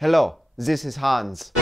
Hello, this is Hanz.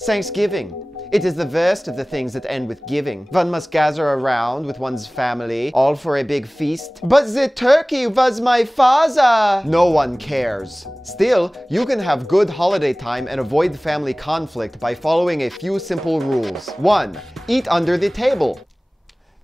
Thanksgiving. It is the worst of the things that end with giving. One must gather around with one's family, all for a big feast. But the turkey was my father! No one cares. Still, you can have good holiday time and avoid family conflict by following a few simple rules. 1. Eat under the table.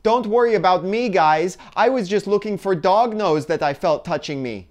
Don't worry about me, guys. I was just looking for dog nose that I felt touching me.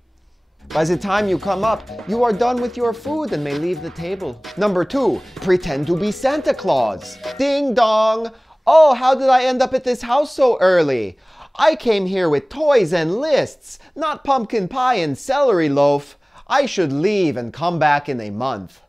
By the time you come up, you are done with your food and may leave the table. Number two, pretend to be Santa Claus. Ding dong! Oh, how did I end up at this house so early? I came here with toys and lists, not pumpkin pie and celery loaf. I should leave and come back in a month.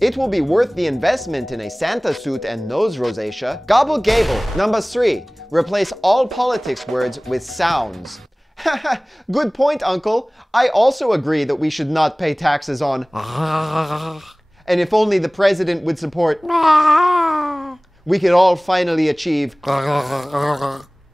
It will be worth the investment in a Santa suit and nose rosacea. Gobble gable. Number three, replace all politics words with sounds. Good point, Uncle. I also agree that we should not pay taxes on. and if only the president would support. we could all finally achieve.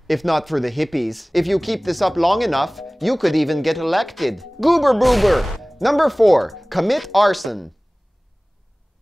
if not for the hippies. If you keep this up long enough, you could even get elected. Goober boober. Number four, commit arson.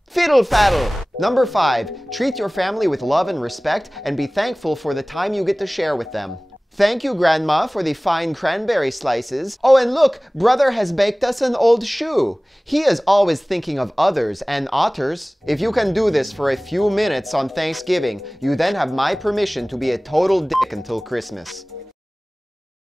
Fiddle faddle. Number five, treat your family with love and respect and be thankful for the time you get to share with them. Thank you, Grandma, for the fine cranberry slices. Oh, and look, brother has baked us an old shoe. He is always thinking of others and otters. If you can do this for a few minutes on Thanksgiving, you then have my permission to be a total dick until Christmas.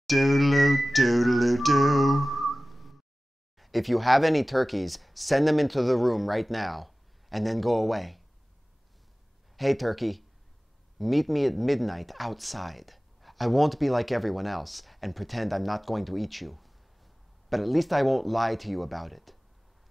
Doodaloo, doodaloo, doo. If you have any turkeys, send them into the room right now, and then go away. Hey, turkey, meet me at midnight outside. I won't be like everyone else and pretend I'm not going to eat you. But at least I won't lie to you about it.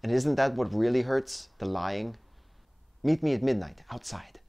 And isn't that what really hurts, the lying? Meet me at midnight outside.